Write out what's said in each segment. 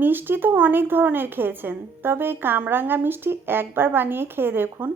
মিষ্টি তো অনেক ধরনের খেয়েছেন, তবে এই কামরাঙ্গা মিষ্টি একবার বানিয়ে খেয়ে দেখুন,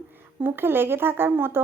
মুখে লেগে থাকার মতো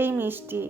এই মিষ্টি।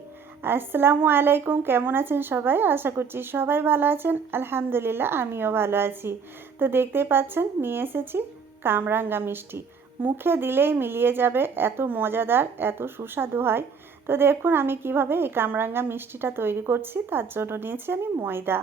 আসসালামু আলাইকুম, কেমন আছেন সবাই? আশা করছি সবাই ভালো আছেন। আলহামদুলিল্লাহ, আমিও ভালো আছি। তো দেখতেই পাচ্ছেন, নিয়ে এসেছি কামরাঙ্গা মিষ্টি। মুখে দিলেই মিলিয়ে যাবে, এত মজাদার, এত সুস্বাদু হয়। তো দেখুন আমি কীভাবে এই কামরাঙ্গা মিষ্টিটা তৈরি করছি, তার জন্য নিয়েছি আমি ময়দা।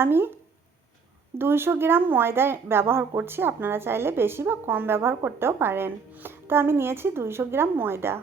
আমি দুইশো গ্রাম ময়দা ব্যবহার করছি, আপনারা চাইলে বেশি বা কম ব্যবহার করতেও পারেন। তো আমি নিয়েছি দুইশো গ্রাম ময়দা।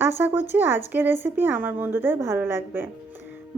আশা করছি আজকের রেসিপি আমার বন্ধুদের ভালো লাগবে।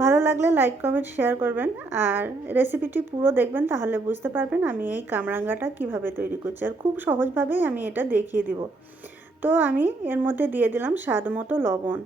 ভালো লাগলে লাইক কমেন্ট শেয়ার করবেন আর রেসিপিটি পুরো দেখবেন, তাহলে বুঝতে পারবেন আমি এই কামরাঙ্গাটা কীভাবে তৈরি করছি আর খুব সহজভাবেই আমি এটা দেখিয়ে দিব। তো আমি এর মধ্যে দিয়ে দিলাম স্বাদ মতো লবণ।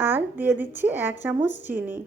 আর দিয়ে দিচ্ছি এক চামচ চিনি।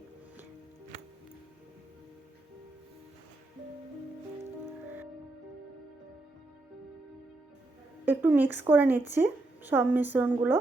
একটু মিক্স করে নিচ্ছি সব মিশ্রণগুলো।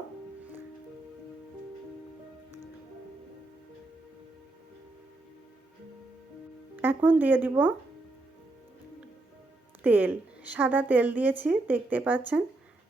এখন দিয়ে দিব তেল। সাদা তেল দিয়েছি, দেখতে পাচ্ছেন?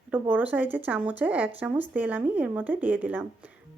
একটু বড় সাইজের চামচে এক চামচ তেল আমি এর মধ্যে দিয়ে দিলাম।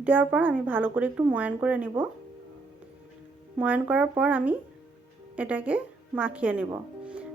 দেওয়ার পর আমি ভালো করে একটু ময়ান করে নিব। ময়ান করার পর আমি এটাকে মাখিয়ে নিব।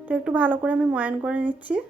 তো একটু ভালো করে আমি ময়ান করে নিচ্ছি।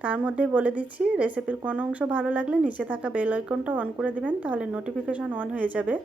তার মধ্যে বলে দিচ্ছি রেসিপির কোনো অংশ ভালো লাগলে নিচে থাকা বেল আইকনটা অন করে দিবেন, তাহলে নোটিফিকেশন অন হয়ে যাবে।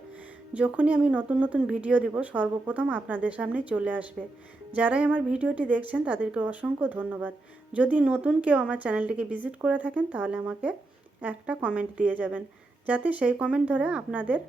যখনই আমি নতুন নতুন ভিডিও দিব, সর্বপ্রথম আপনাদের সামনে চলে আসবে। যারাই আমার ভিডিওটি দেখছেন, তাদেরকে অসংখ্য ধন্যবাদ। যদি নতুন কেউ আমার চ্যানেলটিকে ভিজিট করে থাকেন, তাহলে আমাকে একটা কমেন্ট দিয়ে যাবেন। যাতে সেই কমেন্ট ধরে আপনাদের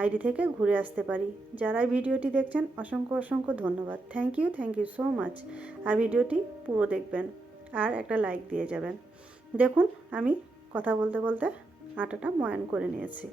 আইডি থেকে ঘুরে আসতে পারি। যারাই ভিডিওটি দেখছেন, অসংখ্য অসংখ্য ধন্যবাদ। Thank you thank you so much আর ভিডিওটি পুরো দেখবেন আর একটা লাইক দিয়ে যাবেন। দেখুন, আমি কথা বলতে বলতে আটাটা ময়ান করে নিয়েছি।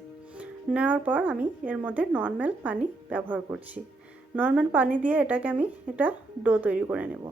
নেওয়ার পর আমি এর মধ্যে নর্মাল পানি ব্যবহার করছি। নর্মাল পানি দিয়ে এটাকে আমি একটা ডো তৈরি করে নেব।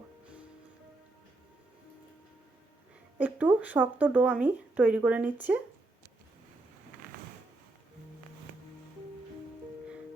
একটু শক্ত ডো আমি তৈরি করে নিচ্ছি।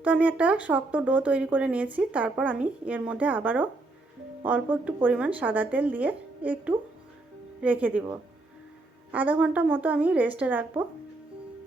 তো আমি একটা শক্ত ডো তৈরি করে নিয়েছি। তারপর আমি এর মধ্যে আবারও অল্প একটু পরিমাণ সাদা তেল দিয়ে একটু রেখে দিব। আধা ঘণ্টা মতো আমি রেস্টে রাখব।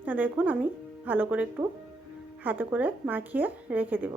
তা দেখুন আমি ভালো করে একটু হাতে করে মাখিয়ে রেখে দিব।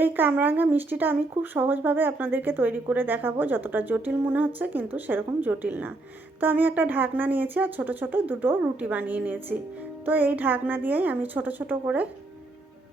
এই কামরাঙ্গা মিষ্টিটা আমি খুব সহজভাবে আপনাদেরকে তৈরি করে দেখাবো, যতটা জটিল মনে হচ্ছে কিন্তু সেরকম জটিল না। তো আমি একটা ঢাকনা নিয়েছি আর ছোট ছোট দুটো রুটি বানিয়ে নিয়েছি। তো এই ঢাকনা দিয়েই আমি ছোট ছোট করে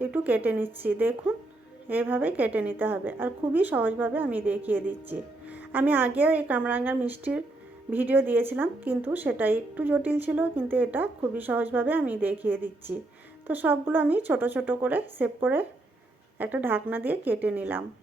একটু কেটে নিচ্ছি। দেখুন এভাবে কেটে নিতে হবে আর খুবই সহজভাবে আমি দেখিয়ে দিচ্ছি। আমি আগেও এই কামরাঙ্গার মিষ্টির ভিডিও দিয়েছিলাম কিন্তু সেটা একটু জটিল ছিল কিন্তু এটা খুবই সহজভাবে আমি দেখিয়ে দিচ্ছি। তো সবগুলো আমি ছোট ছোট করে সেভ করে একটা ঢাকনা দিয়ে কেটে নিলাম।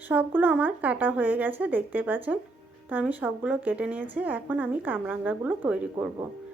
সবগুলো আমার কাটা হয়ে গেছে, দেখতে পাচ্ছেন? তো আমি সবগুলো কেটে নিয়েছি, এখন আমি কামরাঙ্গাগুলো তৈরি করব।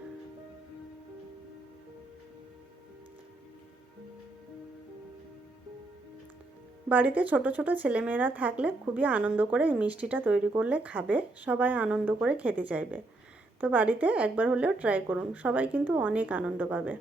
বাড়িতে ছোট ছোট ছেলেমেয়েরা থাকলে খুবই আনন্দ করে এই মিষ্টিটা তৈরি করলে খাবে, সবাই আনন্দ করে খেতে চাইবে। তো বাড়িতে একবার হলেও ট্রাই করুন, সবাই কিন্তু অনেক আনন্দ পাবে।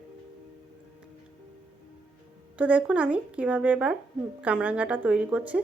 তো দেখুন আমি কীভাবে এবার কামরাঙ্গাটা তৈরি করছি।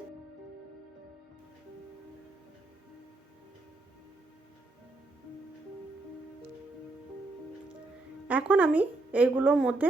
এখন আমি এইগুলোর মধ্যে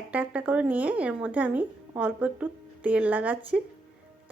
একটা একটা করে নিয়ে এর মধ্যে আমি অল্প একটু তেল লাগাচ্ছি।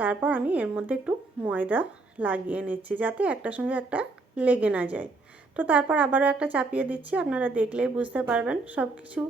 তারপর আমি এর মধ্যে একটু ময়দা লাগিয়ে নিচ্ছি যাতে একটার সঙ্গে একটা লেগে না যায়। তো তারপর আবারও একটা চাপিয়ে দিচ্ছি, আপনারা দেখলেই বুঝতে পারবেন। সব কিছু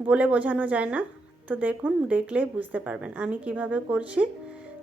বলে বোঝানো যায় না। তো দেখুন, দেখলেই বুঝতে পারবেন আমি কীভাবে করছি।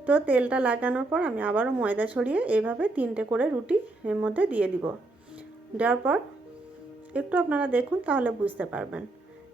তো তেলটা লাগানোর পর আমি আবারও ময়দা ছড়িয়ে এইভাবে তিনটে করে রুটি এর মধ্যে দিয়ে দিব। দেওয়ার পর একটু আপনারা দেখুন, তাহলে বুঝতে পারবেন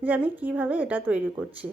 যে আমি কীভাবে এটা তৈরি করছি।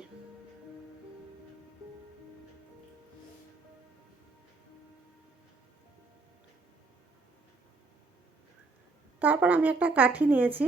তারপর আমি একটা কাঠি নিয়েছি।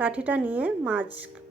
কাঠিটা নিয়ে মাছ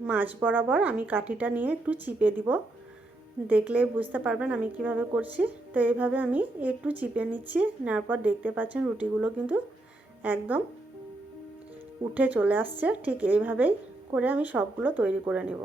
মাছ বরাবর আমি কাঠিটা নিয়ে একটু চিপে দিব। দেখলে বুঝতে পারবেন আমি কীভাবে করছি। তো এইভাবে আমি একটু চিপে নিচ্ছি, নেওয়ার পর দেখতে পাচ্ছেন রুটিগুলো কিন্তু একদম উঠে চলে আসছে। ঠিক এইভাবেই করে আমি সবগুলো তৈরি করে নেব।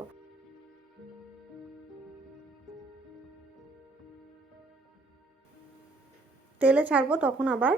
তেলে ছাড়বো, তখন আবার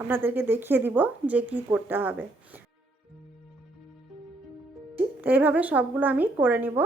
আপনাদেরকে দেখিয়ে দিব যে কি করতে হবে। তো এইভাবে সবগুলো আমি করে নিব।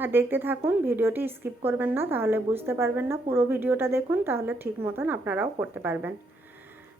আর দেখতে থাকুন, ভিডিওটি স্কিপ করবেন না, তাহলে বুঝতে পারবেন না। পুরো ভিডিওটা দেখুন, তাহলে ঠিক মতন আপনারাও করতে পারবেন।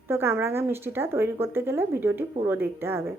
তো কামরাঙা মিষ্টিটা তৈরি করতে গেলে ভিডিওটি পুরো দেখতে হবে।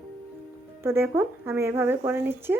তো দেখুন, আমি এভাবে করে নিচ্ছি।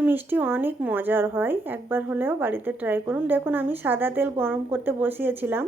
এই মিষ্টি অনেক মজার হয়, একবার হলেও বাড়িতে ট্রাই করুন। দেখুন, আমি সাদা তেল গরম করতে বসিয়েছিলাম,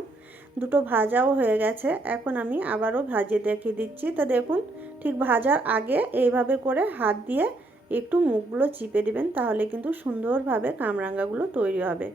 দুটো ভাজাও হয়ে গেছে, এখন আমি আবারও ভাজিয়ে দেখিয়ে দিচ্ছি। তো দেখুন, ঠিক ভাজার আগে এইভাবে করে হাত দিয়ে একটু মুখগুলো চিপে দিবেন, তাহলে কিন্তু সুন্দরভাবে কামরাঙ্গাগুলো তৈরি হবে।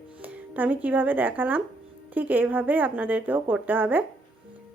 তো আমি কীভাবে দেখালাম? ঠিক এইভাবেই আপনাদেরকেও করতে হবে।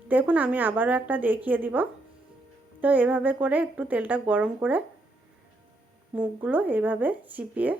দেখুন, আমি আবারও একটা দেখিয়ে দিব। তো এভাবে করে একটু তেলটা গরম করে মুখগুলো এইভাবে চিপিয়ে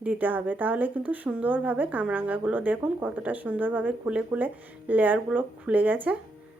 দিতে হবে। তাহলে কিন্তু সুন্দরভাবে কামরাঙ্গাগুলো দেখুন কতটা সুন্দরভাবে খুলে খুলে লেয়ারগুলো খুলে গেছে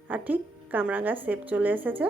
আর ঠিক কামরাঙ্গার শেপ চলে এসেছে।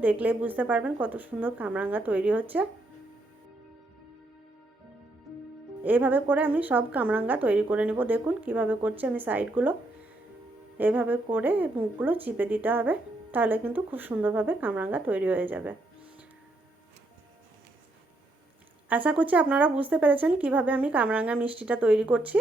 দেখলেই বুঝতে পারবেন কত সুন্দর কামরাঙ্গা তৈরি হচ্ছে। এইভাবে করে আমি সব কামরাঙ্গা তৈরি করে নেব। দেখুন কীভাবে করছি আমি সাইডগুলো। এভাবে করে মুখগুলো চিপে দিতে হবে। তাহলে কিন্তু খুব সুন্দরভাবে কামরাঙ্গা তৈরি হয়ে যাবে। আশা করছি আপনারা বুঝতে পেরেছেন কীভাবে আমি কামরাঙ্গা মিষ্টিটা তৈরি করছি।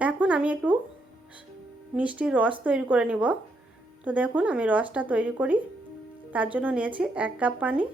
এখন আমি একটু মিষ্টির রস তৈরি করে নিব। তো দেখুন, আমি রসটা তৈরি করি। তার জন্য নিয়েছি এক কাপ পানি।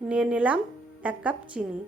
নিয়ে নিলাম এক কাপ চিনি।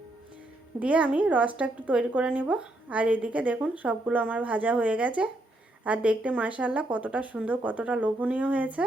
দিয়ে আমি রসটা একটু তৈরি করে নিব। আর এদিকে দেখুন, সবগুলো আমার ভাজা হয়ে গেছে। আর দেখতে মাশাল্লাহ কতটা সুন্দর, কতটা লোভনীয় হয়েছে।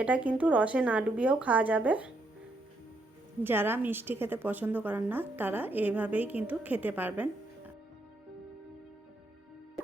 এটা কিন্তু রসে না ডুবিয়েও খাওয়া যাবে। যারা মিষ্টি খেতে পছন্দ করেন না, তারা এইভাবেই কিন্তু খেতে পারবেন।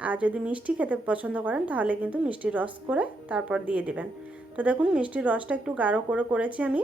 আর যদি মিষ্টি খেতে পছন্দ করেন, তাহলে কিন্তু মিষ্টির রস করে তারপর দিয়ে দেবেন। তো দেখুন, মিষ্টির রসটা একটু গাঢ় করে করেছি আমি।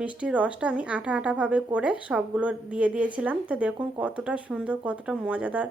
মিষ্টির রসটা আমি আঠা আঠাভাবে করে সবগুলো দিয়ে দিয়েছিলাম। তো দেখুন কতটা সুন্দর, কতটা মজাদার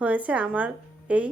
হয়েছে আমার এই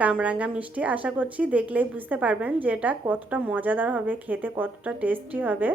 কামরাঙ্গা মিষ্টি। আশা করছি দেখলেই বুঝতে পারবেন যে এটা কতটা মজাদার হবে, খেতে কতটা টেস্টি হবে।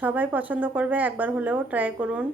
সবাই পছন্দ করবে, একবার হলেও ট্রাই করুন।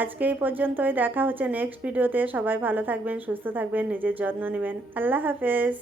আজকে এই পর্যন্তই, দেখা হচ্ছে নেক্সট ভিডিওতে সবাই ভালো থাকবেন, সুস্থ থাকবেন, নিজের যত্ন নেবেন। আল্লাহ হাফেজ।